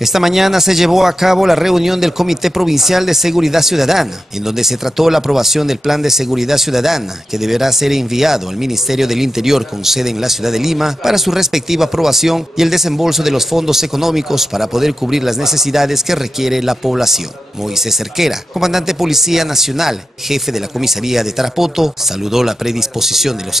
Esta mañana se llevó a cabo la reunión del Comité Provincial de Seguridad Ciudadana, en donde se trató la aprobación del Plan de Seguridad Ciudadana, que deberá ser enviado al Ministerio del Interior con sede en la ciudad de Lima para su respectiva aprobación y el desembolso de los fondos económicos para poder cubrir las necesidades que requiere la población. Moisés Cerquera, comandante Policía Nacional, jefe de la comisaría de Tarapoto, saludó la predisposición de los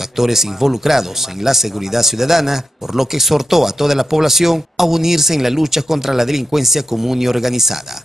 actores involucrados en la seguridad ciudadana, por lo que exhortó a toda la población a unirse en la lucha contra la delincuencia común y organizada.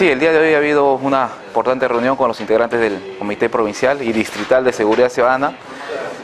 Sí, el día de hoy ha habido una importante reunión con los integrantes del Comité Provincial y Distrital de Seguridad Ciudadana.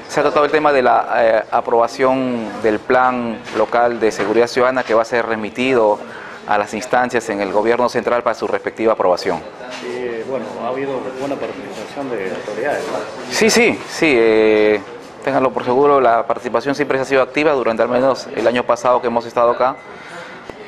Se ha tratado el tema de la eh, aprobación del Plan Local de Seguridad Ciudadana que va a ser remitido a las instancias en el gobierno central para su respectiva aprobación. Sí, bueno, ha habido buena participación de autoridades. ¿no? Sí, sí, sí. Eh, ténganlo por seguro, la participación siempre ha sido activa durante al menos el año pasado que hemos estado acá.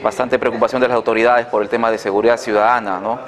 Bastante preocupación de las autoridades por el tema de seguridad ciudadana, ¿no?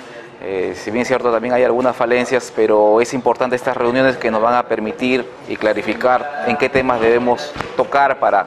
Eh, si bien es cierto, también hay algunas falencias, pero es importante estas reuniones que nos van a permitir y clarificar en qué temas debemos tocar para,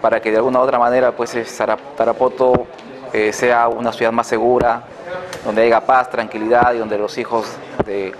para que de alguna u otra manera pues, Tarapoto eh, sea una ciudad más segura, donde haya paz, tranquilidad y donde los hijos de,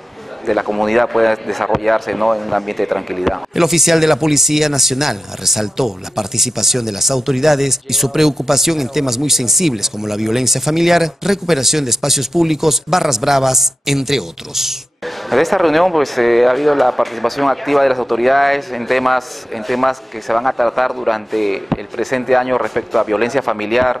de la comunidad puedan desarrollarse ¿no? en un ambiente de tranquilidad. El oficial de la Policía Nacional resaltó la participación de las autoridades y su preocupación en temas muy sensibles como la violencia familiar, recuperación de espacios públicos, barras bravas, entre otros. En esta reunión pues, eh, ha habido la participación activa de las autoridades en temas, en temas que se van a tratar durante el presente año respecto a violencia familiar,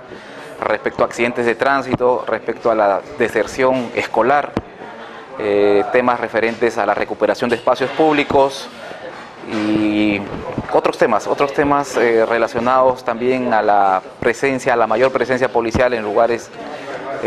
respecto a accidentes de tránsito, respecto a la deserción escolar, eh, temas referentes a la recuperación de espacios públicos y otros temas, otros temas eh, relacionados también a la presencia, a la mayor presencia policial en lugares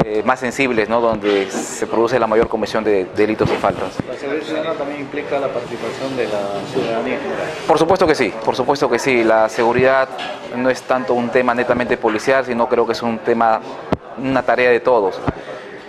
eh, más sensibles, ¿no? donde se produce la mayor comisión de delitos y faltas. ¿La seguridad ciudadana también implica la participación de la ciudadanía? Por supuesto que sí, por supuesto que sí. La seguridad no es tanto un tema netamente policial, sino creo que es un tema, una tarea de todos.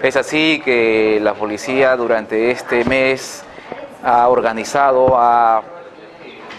Es así que la policía durante este mes ha organizado, ha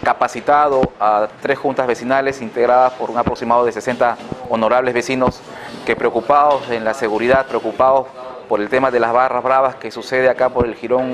capacitado a tres juntas vecinales integradas por un aproximado de 60 honorables vecinos que preocupados en la seguridad, preocupados por el tema de las barras bravas que sucede acá por el Girón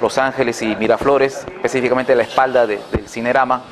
Los Ángeles y Miraflores, específicamente la espalda del Cinerama,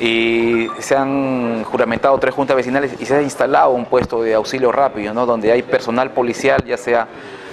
y se han juramentado tres juntas vecinales y se ha instalado un puesto de auxilio rápido, ¿no? donde hay personal policial, ya sea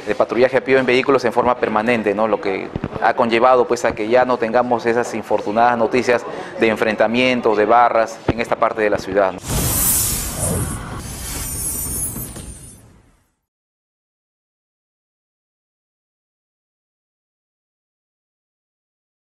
de patrullaje a pie en vehículos en forma permanente, ¿no? lo que ha conllevado pues, a que ya no tengamos esas infortunadas noticias de enfrentamientos, de barras en esta parte de la ciudad.